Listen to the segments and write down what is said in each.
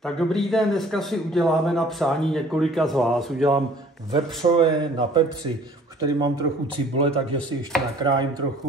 Tak dobrý den, dneska si uděláme na přání několika z vás. Udělám vepřové na pepři. Už tady mám trochu cibule, takže si ještě nakrájím trochu.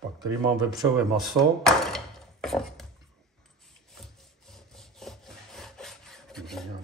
Pak tady mám vepřové maso.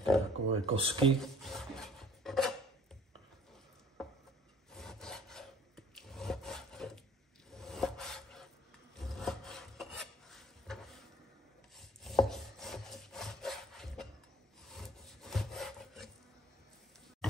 Takové kosky.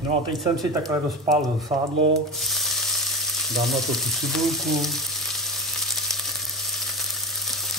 No a teď jsem si takhle rozpálil sádlo, dám na to tu cibulku.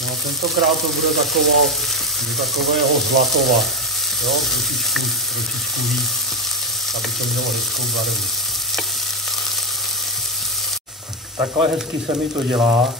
No a tentokrát to bude taková, do takového zlatova jo, trošičku, trošičku víc, aby to mělo hezkou barvu. Takhle hezky se mi to dělá,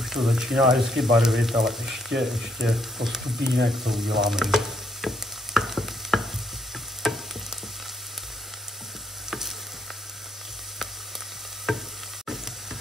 už to začíná hezky barvit, ale ještě, ještě to stupínek to uděláme.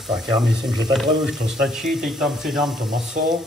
Tak já myslím, že takhle už to stačí. Teď tam přidám to maso.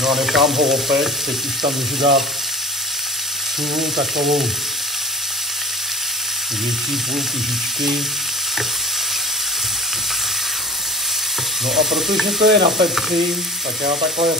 No a nechám ho opět, teď už tam můžu dát půl takovou větší půl kužičky. No a protože to je na pepři, tak já takhle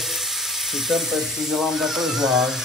si ten pepři dělám takhle zvlášť.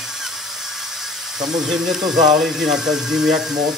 Samozřejmě to záleží na každým, jak moc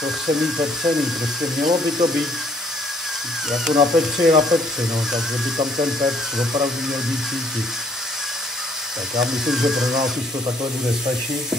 to chce mít pepřený. Prostě mělo by to být jako na pepři na pepři, no, takže by tam ten pepř opravdu měl být cítit. Tak já myslím, že pro nás už to takhle bude stačit.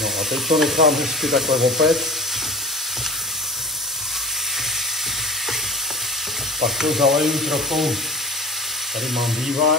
No a teď to nechám hezky takhle opět. Pak to zaleju trochu, tady mám vývar,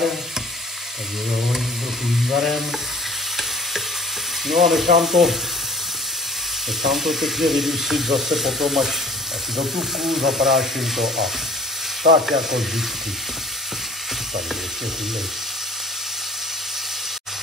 takže zalejím trochu vývarem. No a nechám to Nechám to pěkně vydusit zase potom, až, až do tuku, zapráším to a tak jako vždycky. Tady ještě chvíli.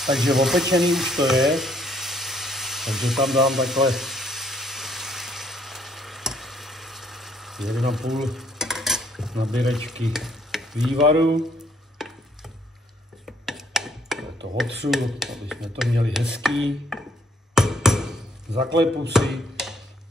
Takže opečený už to je, takže tam dám takhle půl nabíračky vývaru. To otřu, aby jsme to měli hezký zaklepu si,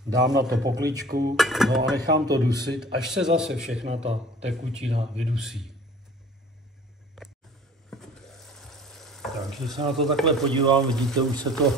dám na to pokličku, no a nechám to dusit, až se zase všechna ta tekutina vydusí. Takže se na to takhle podívám, vidíte, už se to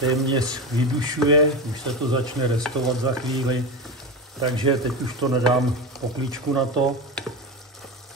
téměř vydušuje, už se to začne restovat za chvíli, takže teď už to nedám pokličku na to,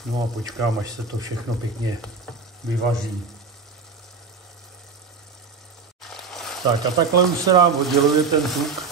no a počkám, až se to všechno pěkně vyvaří. Tak a takhle už se nám odděluje ten tuk.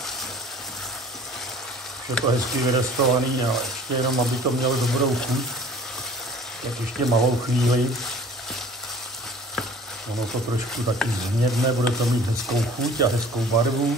Je to hezky vyrestovaný a ještě jenom, aby to mělo dobrou chuť, tak ještě malou chvíli. Ono to trošku taky změdne, bude to mít hezkou chuť a hezkou barvu.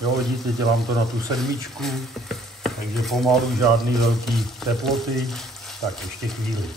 Jo, vidíte, dělám to na tu sedmičku, takže pomalu žádný velký teploty, tak ještě chvíli.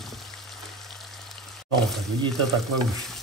No, tak vidíte, takhle už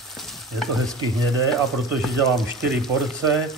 je to hezky hnědé a protože dělám 4 porce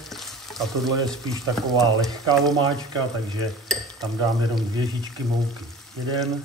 a tohle je spíš taková lehká vomáčka, takže tam dám jenom dvě žíčky mouky. Jeden,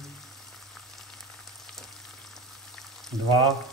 dva,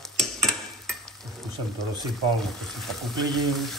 už jsem to rozsypal, to si tak uklidím,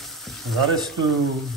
zarestuju,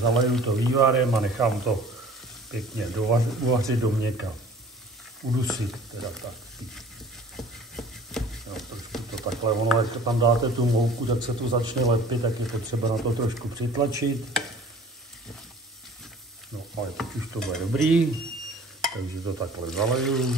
zaleju to vývarem a nechám to pěkně uvařit do měka. Udusit teda tak takhle ono, jak to tam dáte tu mouku, tak se to začne lepit, tak je potřeba na to trošku přitlačit. No ale teď už to bude dobrý, takže to takhle zaleju.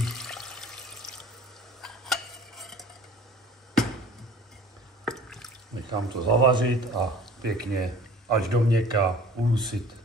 Nechám to zavařit a pěkně až do měka udusit.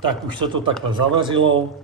Tak už se to takhle zavařilo.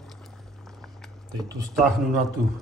Teď tu stáhnu na tu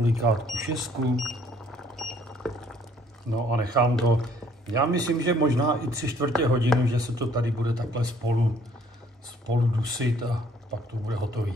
kolikátku šestku. No a nechám to, já myslím, že možná i tři čtvrtě hodinu, že se to tady bude takhle spolu, spolu dusit a pak to bude hotový.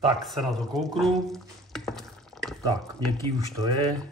Tak se na to kouknu. Tak, měkký už to je.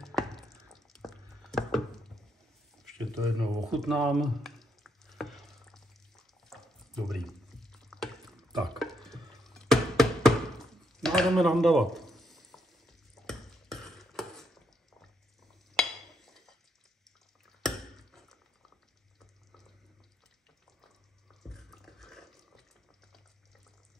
Ještě to jednou ochutnám. Dobrý. Tak. Nandavat.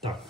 Tak,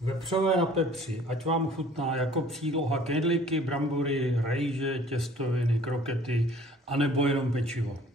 vepřové na pepři, ať vám chutná jako příloha kedliky, brambory, rajže, těstoviny, krokety, anebo jenom pečivo.